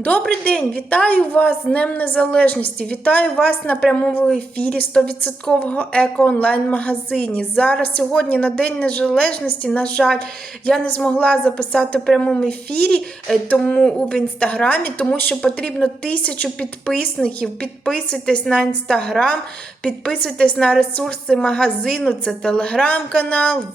Добрий день, вітаю вас з Днем Незалежності. Вітаю вас на прямому ефірі 100% еко-онлайн-магазині. Зараз сьогодні на День Незалежності, на жаль, я не змогла записати в прямому ефірі, е, тому в інстаграмі, тому що потрібно тисячу підписників. Підписуйтесь на інстаграм, підписуйтесь на ресурси магазину. Це телеграм-канал,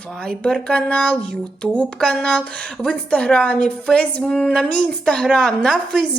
вайбер-канал, ютуб канал в інстаграмі, фейсбук, на мій інстаграм, на Фейсбук.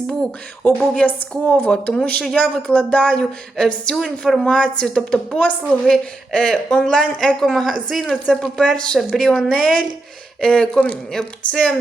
Обов'язково, тому що я викладаю е, всю інформацію, тобто послуги е, онлайн-екомагазину. Це, по-перше, Бріонель. е, Це,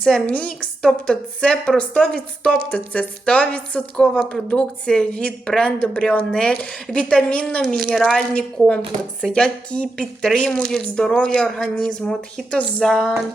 це мікс, тобто це про 100%, тобто це 100% продукція від бренду Бріонель, вітамінно-мінеральні комплекси, які підтримують здоров'я організму, от хітозан.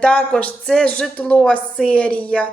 Також це житло серія.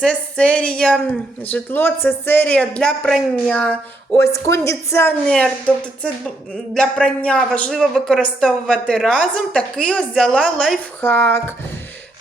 Це серія житло, це серія для прання. Ось кондиціонер, тобто це для прання важливо використовувати разом. Такий ось взяла лайфхак.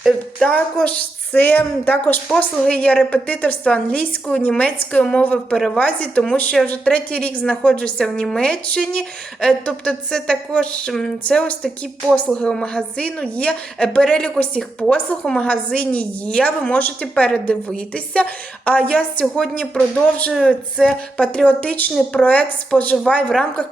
Е, Також це також послуги є репетиторства англійської, німецької мови в перевазі, тому що я вже третій рік знаходжуся в Німеччині. Е, Тобто, це також це ось такі послуги у магазину. Є Е, перелік усіх послуг у магазині є. Ви можете передивитися. А я сьогодні продовжую це патріотичний проект Споживай в рамках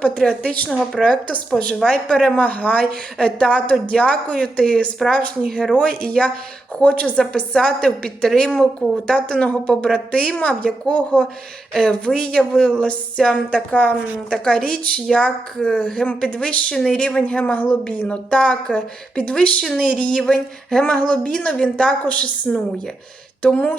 патріотичного проекту Споживай, перемагай. Е, Тато, дякую, ти справжній герой, і я хочу записати в підтримку татиного побратима, в якого е, виявилася така, така річ, як е, підвищений рівень гемоглобіну. Так, е, підвищений рівень гемоглобіну він також існує. Тому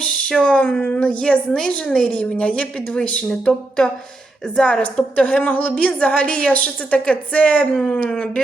що ну, є знижений рівень, а є підвищений. Тобто зараз, тобто гемоглобін, взагалі, є, що це таке? Це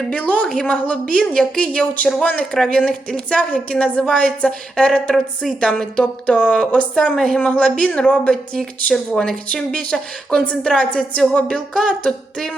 білок, гемоглобін, який є у червоних кров'яних тільцях, які називаються еритроцитами. Тобто, ось саме гемоглобін робить їх червоних. Чим більша концентрація цього білка, то тим,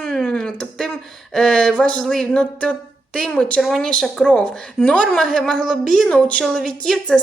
то тим е, важливо. Ну, то, тим червоніша кров. Норма гемоглобіну у чоловіків це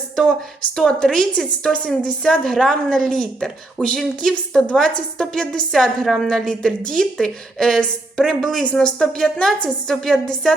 130-170 грам на літр. У жінків 120-150 грам на літр. Діти е, приблизно 115-155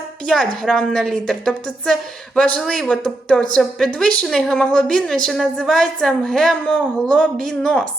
грам на літр. Тобто це важливо. Тобто, що підвищений гемоглобін він ще називається гемоглобіноз.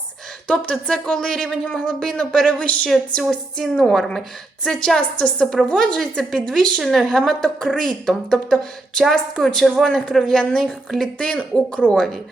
Тобто, це коли рівень гемоглобіну перевищує цю ці норми. Це часто супроводжується підвищеною гематокритом, тобто часткою червоних кров'яних клітин у крові.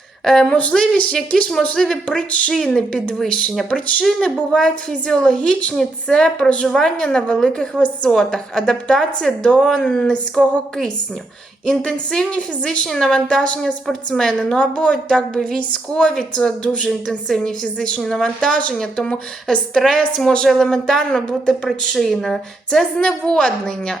Е, можливість, які ж можливі причини підвищення? Причини бувають фізіологічні, це проживання на великих висотах, адаптація до низького кисню, інтенсивні фізичні навантаження спортсмени, ну або так би військові, це дуже інтенсивні фізичні навантаження, тому стрес може елементарно бути причиною. Це зневоднення.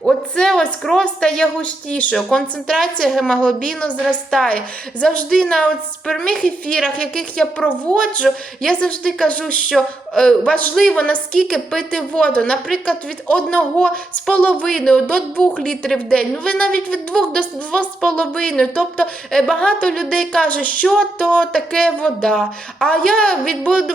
Оце ось кров стає густішою, концентрація гемоглобіну зростає. Завжди на от прямих ефірах, яких я проводжу, я завжди кажу, що е, важливо наскільки пити воду. Наприклад, від 1,5 до 2 літрів в день. Ну ви навіть від 2 до 2,5. Тобто е, багато людей каже, що то таке вода. А я буду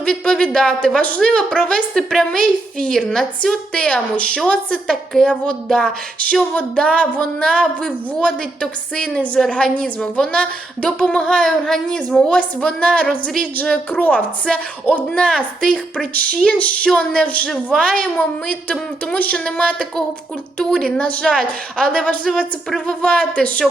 відповідати, важливо провести прямий ефір на цю тему, що це таке вода, що вода вона виводить токсини з організму, вона допомагає організму. Ось вона розріджує кров. Це одна з тих причин, що не вживаємо ми, тому що немає такого в культурі, на жаль. Але важливо це прививати, що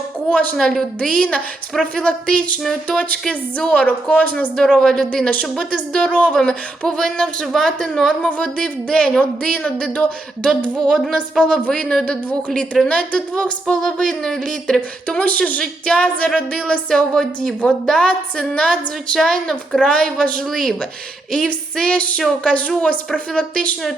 кожна людина з профілактичної точки зору, кожна здорова людина, щоб бути здоровими, повинна вживати норму води в день, один до, до двох, одна з половиною до двох літрів, навіть до двох з половиною літрів, тому що життя зародилося у воді. Вода це надзвичайно вкрай важливе. І все, що кажу ось з профілактичної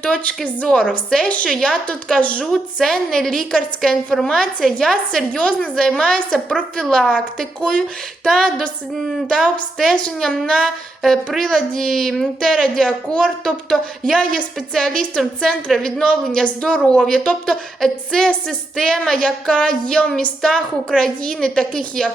точки зору, все, що я тут кажу, це не лікарська інформація. Я серйозно займаюся профілактикою та, дос... та обстеженням на е, приладі Терадіакор, тобто я є спеціалістом Центру відновлення здоров'я. Тобто е, це система, яка є в містах України, таких як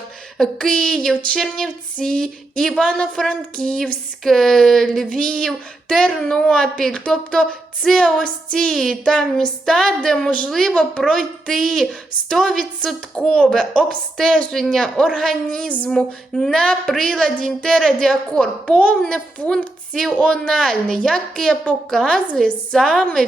Київ, Чернівці, Івано-Франківськ, е, Львів, Тернопіль. Тобто це ось ці там міста, де можливо пройти 100% обстеження організму на приладі Інтерадіакор, повне функціональне, яке показує саме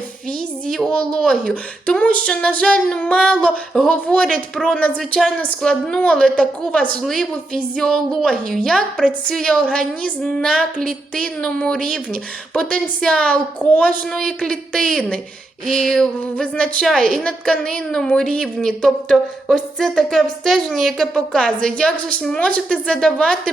фізіологію. Тому що, на жаль, мало говорять про надзвичайно складну, але таку важливу фізіологію, як працює організм на клітинному рівні, потенціал кожної клітини. І визначає і на тканинному рівні. Тобто, ось це таке обстеження, яке показує, як же ж можете задавати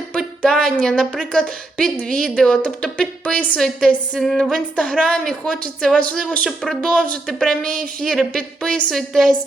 питання, наприклад, під відео. Тобто підписуйтесь в інстаграмі, хочеться важливо, щоб продовжити прямі ефіри. Підписуйтесь.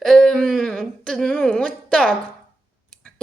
Ем, ну, от так.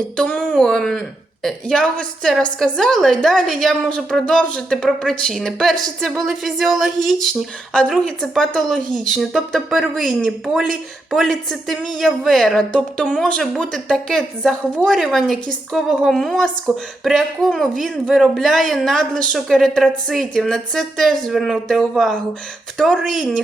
Тому ем, я ось це розказала, і далі я можу продовжити про причини. Перші це були фізіологічні, а другі це патологічні, тобто первинні полі, поліцитемія вера. Тобто може бути таке захворювання кісткового мозку, при якому він виробляє надлишок еритроцитів. На це теж звернути увагу. Вторинні,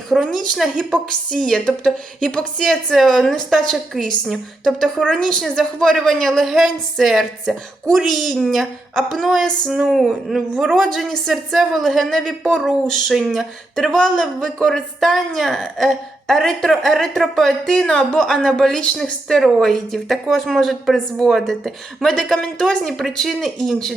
хронічна гіпоксія, тобто гіпоксія це нестача кисню, тобто хронічні захворювання легень серця, куріння, апноє сну, ну, вроджені серцево-легеневі порушення, тривале використання е, еритро, еритропоетину або анаболічних стероїдів також можуть призводити. Медикаментозні причини інші,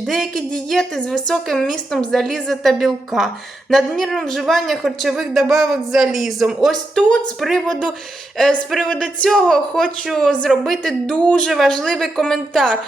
деякі дієти з високим містом заліза та білка, надмірне вживання харчових добавок з залізом. Ось тут з приводу, е, з приводу цього хочу зробити дуже важливий коментар.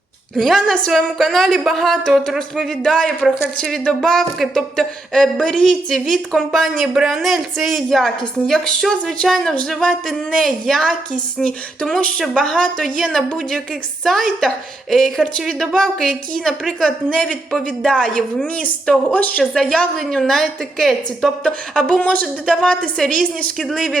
Я на своєму каналі багато от розповідаю про харчові добавки, тобто е, беріть від компанії Бріонель, це є якісні. Якщо, звичайно, вживати неякісні, тому що багато є на будь-яких сайтах е, харчові добавки, які, наприклад, не відповідає вміст того, що заявленню на етикетці. Тобто, або можуть додаватися різні шкідливі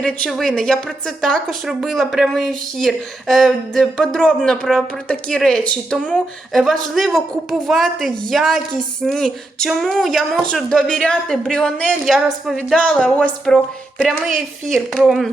речовини. Я про це також робила прямий ефір е, подробно про, про такі речі. Тому е, важливо купувати якісні. Чому я можу довіряти Бріонель? Я розповідала ось про прямий ефір. про...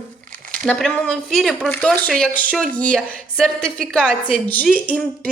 На прямому ефірі про те, що якщо є сертифікація GMP,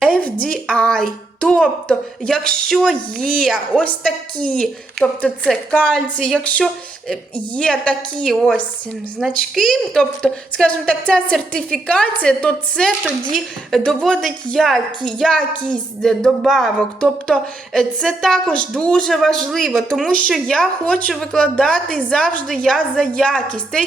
FDI, тобто, якщо є ось такі, тобто це кальцій, якщо е, є такі ось значки, тобто, скажімо так, ця сертифікація, то це тоді доводить які, якість добавок. Тобто е, це також дуже важливо, тому що я хочу викладати завжди я за якість. Той,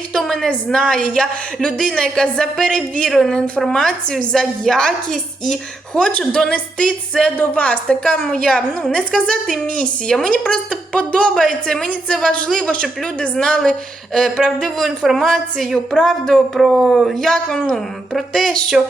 хто мене знає, я людина, яка за перевірену інформацію, за якість і хочу донести це до вас. Така моя, ну не сказати місія. Мені просто подобається, мені це важливо, щоб люди знали е, правдиву інформацію, правду про як ну, про те, що.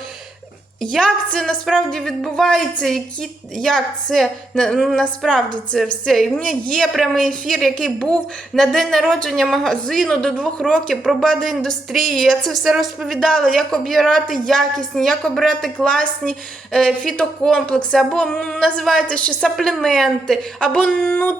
Як це насправді відбувається, які, як це ну, насправді це все? І в мене є прямий ефір, який був на день народження магазину до двох років про бадоіндустрію. Я це все розповідала, як обирати якісні, як обирати класні е, фітокомплекси, або називається ще саплементи, або ну,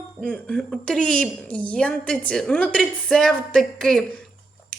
нутрієнти, нутрицевтики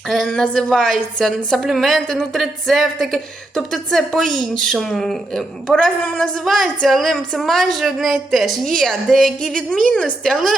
е, називаються сапліменти, нутрицептики. Тобто це по-іншому. Е, По-разному називається, але це майже одне і те ж. Є деякі відмінності, але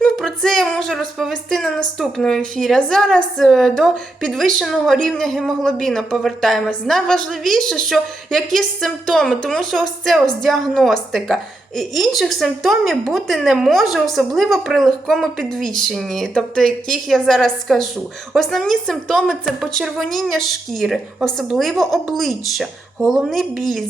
ну, про це я можу розповісти на наступному ефірі. А зараз е, до підвищеного рівня гемоглобіну повертаємось. Найважливіше, що які ж симптоми, тому що ось це ось діагностика. Інших симптомів бути не може, особливо при легкому підвищенні, тобто яких я зараз скажу. Основні симптоми це почервоніння шкіри, особливо обличчя, головний біль,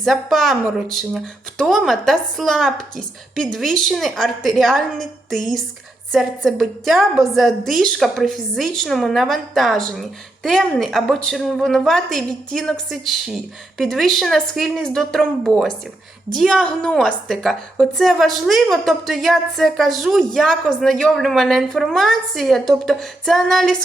запаморочення, втома та слабкість, підвищений артеріальний тиск, серцебиття або задишка при фізичному навантаженні, темний або червонуватий відтінок сечі, підвищена схильність до тромбозів, діагностика. Оце важливо, тобто я це кажу як ознайомлювальна інформація, тобто це аналіз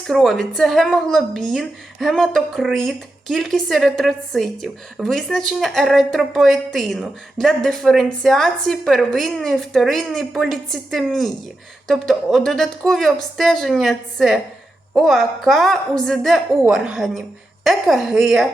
крові, це гемоглобін, гематокрит. Кількість еритроцитів, визначення еритропоетину для диференціації первинної вторинної поліцитемії. Тобто додаткові обстеження це ОАК, УЗД органів, ЕКГ,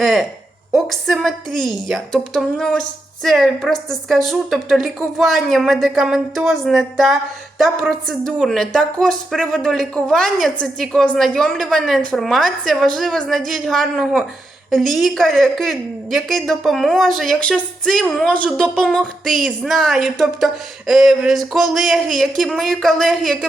е, оксиметрія. Тобто, ось це просто скажу, тобто лікування медикаментозне та, та процедурне. Також з приводу лікування це тільки ознайомлювана інформація. Важливо знайдіть гарного лікаря, який, який допоможе. Якщо з цим можу допомогти, знаю. Тобто е, колеги, які мої колеги, які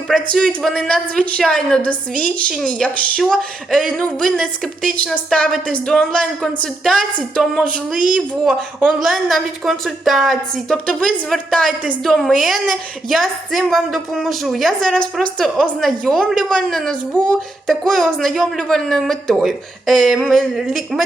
працюють, вони надзвичайно досвідчені. Якщо е, ну, ви не скептично ставитесь до онлайн-консультацій, то можливо онлайн навіть консультації. Тобто ви звертайтесь до мене, я з цим вам допоможу. Я зараз просто ознайомлювально назву такою ознайомлювальною метою. Е,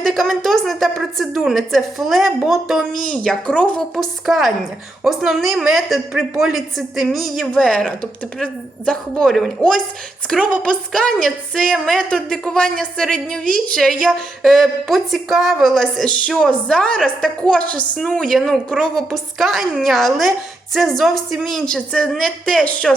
Медикаментозне та процедурне це флеботомія, кровопускання. Основний метод при поліцитемії вера, тобто при захворюванні. Ось з кровопускання це метод лікування середньовіччя. Я е, поцікавилась, що зараз також існує ну, кровопускання, але це зовсім інше. Це не те, що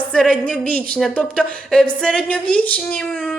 середньовічне. Тобто е, в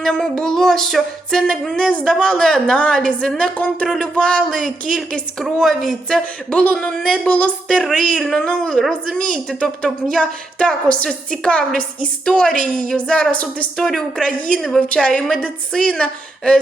середньовічному було, що це не, не здавали аналізи, не контролювали кількість крові. Це було ну не було стерильно. Ну розумієте, тобто я також цікавлюсь історією. Зараз от історію України вивчаю і медицина,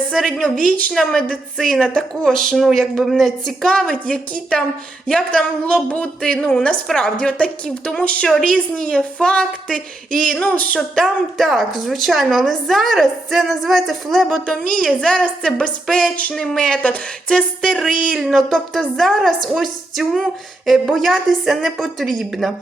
середньовічна медицина також ну, якби мене цікавить, які там, як там могло бути, ну насправді отакі, тому що різні є факти, і ну що там так, звичайно, але зараз це називається флеботомія, зараз це безпечний метод, це стерильно. Тобто зараз ось цьому е, боятися не потрібно.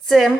Це.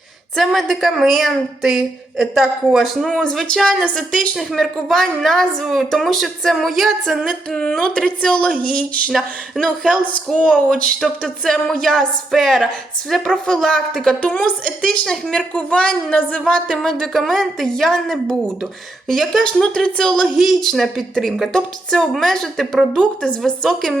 Це медикаменти е, також. Ну, звичайно, з етичних міркувань назву, тому що це моя, це не нутриціологічна, ну, health coach, тобто це моя сфера, це профілактика. Тому з етичних міркувань називати медикаменти я не буду. Яка ж нутриціологічна підтримка? Тобто це обмежити продукти з високим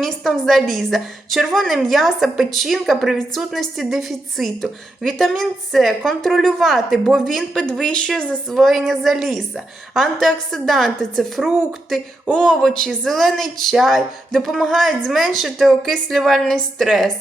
містом заліза, червоне м'ясо, печінка при відсутності дефіциту, вітамін С, контролювати, бо він підвищує засвоєння заліза. Антиоксиданти це фрукти, овочі, зелений чай, допомагають зменшити окислювальний стрес.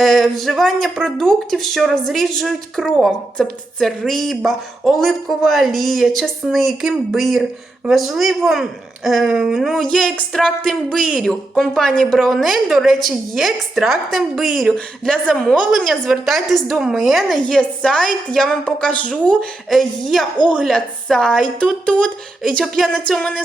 Е, вживання продуктів, що розріджують кров, тобто це риба, оливкова олія, часник, імбир. Важливо, е, ну, є екстракт імбирю. Компанії Браунель, до речі, є екстракт імбирю. Для замовлення звертайтесь до мене, є сайт, я вам покажу, е, є огляд сайту тут, щоб я на цьому не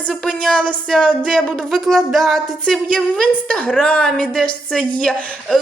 зупинялася, де я буду викладати. Це є в інстаграмі, де ж це є. Е,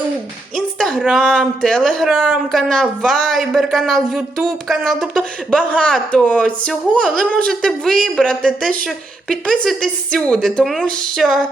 Інстаграм, телеграм канал, вайбер канал, ютуб канал, тобто багато цього, але можете вибрати те, що підписуйтесь всюди, тому що.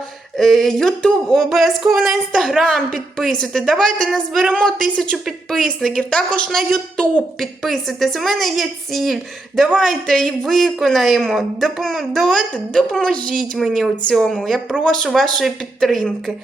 Ютуб, обов'язково на інстаграм підписуйте. Давайте назберемо тисячу підписників. Також на Ютуб підписуйтесь. У мене є ціль. Давайте і виконаємо. Допом... Давайте, допоможіть мені у цьому. Я прошу вашої підтримки.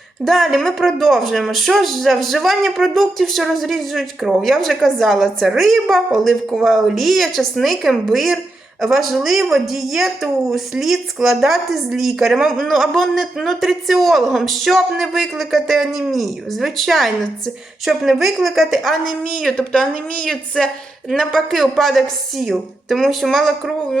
Далі ми продовжуємо. Що ж за вживання продуктів, що розріджують кров? Я вже казала, це риба, оливкова олія, часник, імбир. Важливо дієту слід складати з лікарем ну, або нутриціологом, щоб не викликати анемію. Звичайно, це щоб не викликати анемію. Тобто анемію це навпаки упадок сіл. Тому що мало крові,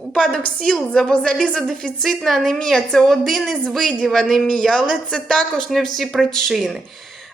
упадок сіл або залізодефіцитна анемія це один із видів анемії, але це також не всі причини.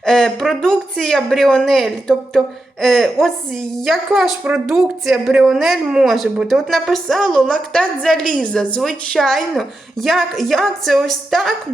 Е, продукція Бріонель. Тобто, е, ось яка ж продукція Бріонель може бути? От написало лактат заліза, звичайно. Як, як це ось так?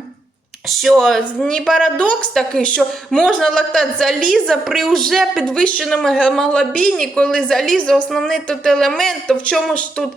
що не парадокс такий, що можна лактат заліза при вже підвищеному гемоглобіні, коли залізо основний тут елемент, то в чому ж тут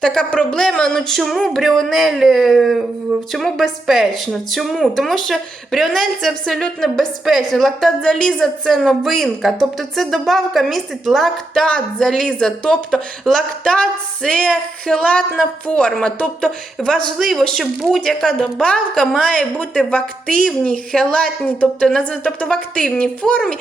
така проблема? Ну чому бріонель, е, чому безпечно? Чому? Тому що бріонель це абсолютно безпечно. Лактат заліза це новинка. Тобто це добавка містить лактат заліза. Тобто лактат це хелатна форма. Тобто важливо, що будь-яка добавка має бути в активній, хелатній, тобто, тобто в активній формі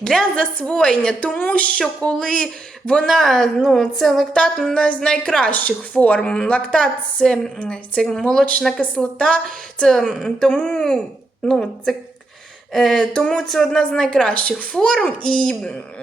для засвоєння. Тому що коли вона, ну, це лактат одна з найкращих форм. Лактат це, це молочна кислота, це тому, ну, це. Е, тому це одна з найкращих форм, і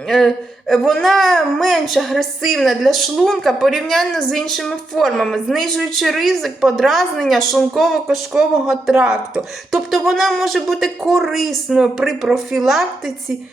е, вона менш агресивна для шлунка порівняно з іншими формами, знижуючи ризик подразнення шлунково-кишкового тракту. Тобто вона може бути корисною при профілактиці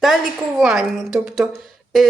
та лікуванні. Тобто,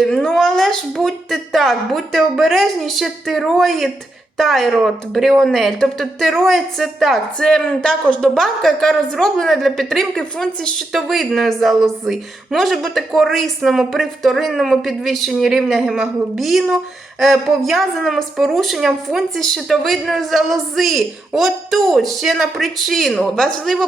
ну але ж будьте так, будьте обережні, ще тироїд. Тайрот, бріонель. Тобто тироїд це так, це також добавка, яка розроблена для підтримки функцій щитовидної залози. Може бути корисному при вторинному підвищенні рівня гемоглобіну, е, пов'язаному з порушенням функцій щитовидної залози. От тут ще на причину. Важливо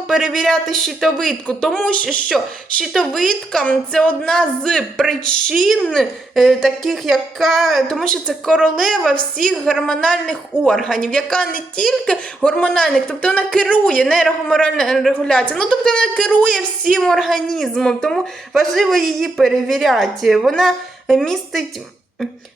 перевіряти щитовидку, тому що, що щитовидка це одна з причин е, таких, яка, тому що це королева всіх гормональних органів, яка не тільки гормональних, тобто вона керує нейрогормональна регуляція, ну тобто вона керує всім організмом, тому важливо її перевіряти. Вона містить.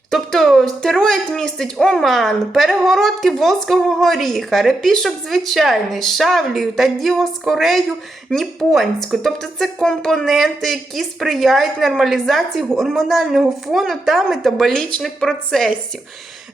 Тобто стероїд містить оман, перегородки волзького горіха, репішок звичайний, шавлію та діоскорею ніпонську. Тобто це компоненти, які сприяють нормалізації гормонального фону та метаболічних процесів.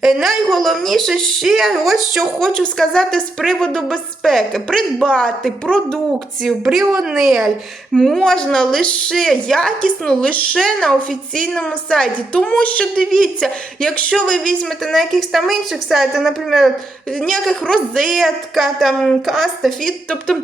Е, Найголовніше ще ось що хочу сказати з приводу безпеки. Придбати продукцію, бріонель можна лише якісно, лише на офіційному сайті. Тому що дивіться, якщо ви візьмете на якихось там інших сайтах, наприклад, ніяких розетка, там, каста, фіт, тобто.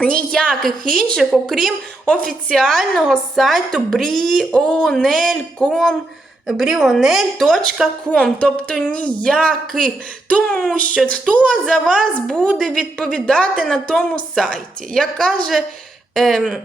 Ніяких інших, окрім офіціального сайту brionel.com brionel.com, тобто ніяких. Тому що хто за вас буде відповідати на тому сайті? Як каже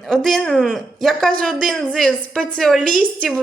один, як каже один з спеціалістів,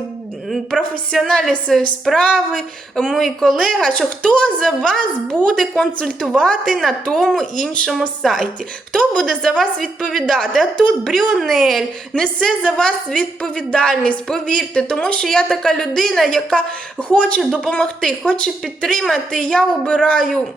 професіоналів з справи, мій колега, що хто за вас буде консультувати на тому іншому сайті? Хто буде за вас відповідати? А тут Брюнель несе за вас відповідальність, повірте, тому що я така людина, яка хоче допомогти, хоче підтримати. Я обираю.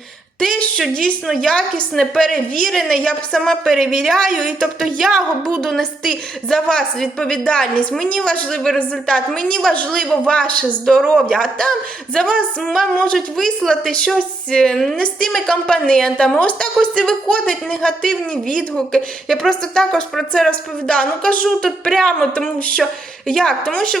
Те, що дійсно якісне, перевірене, я сама перевіряю, і тобто я буду нести за вас відповідальність. Мені важливий результат, мені важливо ваше здоров'я, а там за вас вам можуть вислати щось е, не з тими компонентами. Ось так ось це виходить негативні відгуки. Я просто також про це розповідаю. Ну кажу тут прямо, тому що як? Тому що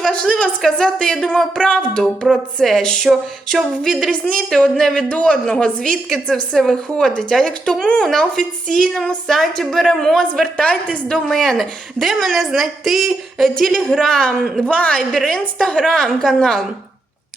важливо сказати, я думаю, правду про це, що, щоб відрізнити одне від одного, звідки це все виходить. А як тому на офіційному сайті беремо, звертайтесь до мене, де мене знайти Телеграм, Вайбер, Інстаграм канал,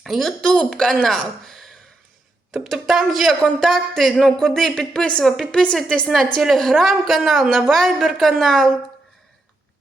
Ютуб канал. Тобто там є контакти, ну куди підписувати. Підписуйтесь на телеграм-канал, на Viber канал,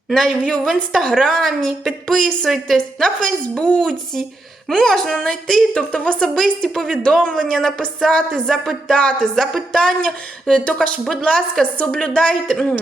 на в інстаграмі, підписуйтесь, на Фейсбуці. Можна знайти, тобто в особисті повідомлення написати, запитати. Запитання, е, тільки ж, будь ласка, соблюдайте,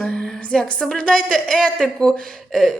як, соблюдайте етику, е,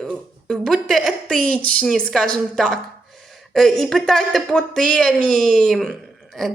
будьте етичні, скажімо так. Е, І питайте по темі.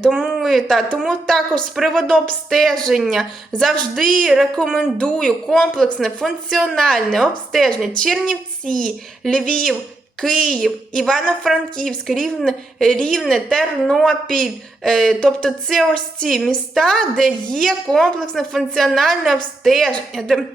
Тому, та, тому також з приводу обстеження завжди рекомендую комплексне функціональне обстеження Чернівці, Львів, Київ, Івано-Франківськ, Рівне, Рівне, Тернопіль. Е, тобто це ось ці міста, де є комплексне функціональне обстеження. Де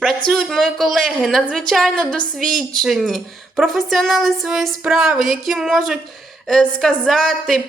Працюють мої колеги, надзвичайно досвідчені, професіонали своєї справи, які можуть е, сказати,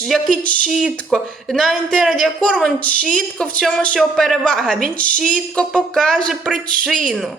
який чітко. На інтерадіакор він чітко в чому його перевага. Він чітко покаже причину.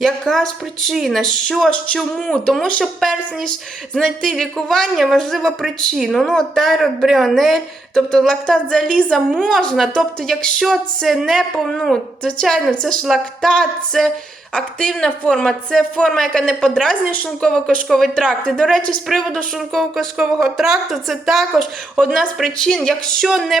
Яка ж причина? Що ж, чому? Тому що перш ніж знайти лікування, важлива причина. Ну, тайрод, бріонель, тобто лактат заліза можна. Тобто, якщо це не ну, звичайно, це ж лактат, це активна форма, це форма, яка не подразнює шлунково-кишковий тракт. І, до речі, з приводу шлунково-кишкового тракту, це також одна з причин, якщо не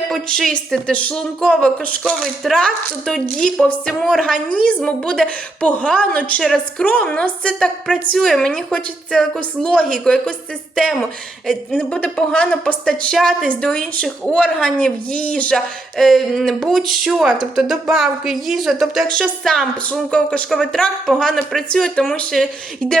почистити шлунково-кишковий тракт, то тоді по всьому організму буде погано через кров. Ну, це так працює. Мені хочеться якусь логіку, якусь систему. Е, Не буде погано постачатись до інших органів, їжа, е, будь-що, тобто добавки, їжа. Тобто, якщо сам шлунково-кишковий тракт погано працює, тому що йде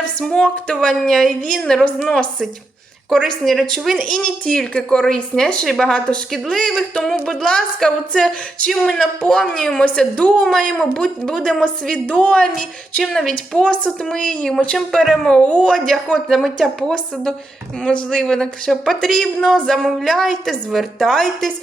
всмоктування і він розносить. Корисні речовини і не тільки корисні, а ще й багато шкідливих. Тому, будь ласка, оце чим ми наповнюємося, думаємо, будемо свідомі, чим навіть посуд миємо, чим перемо одяг, от для миття посуду, можливо, якщо потрібно, замовляйте, звертайтесь,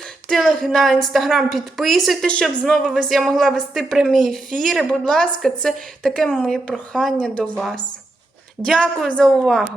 на інстаграм підписуйтесь, щоб знову я могла вести прямі ефіри. Будь ласка, це таке моє прохання до вас. Дякую за увагу.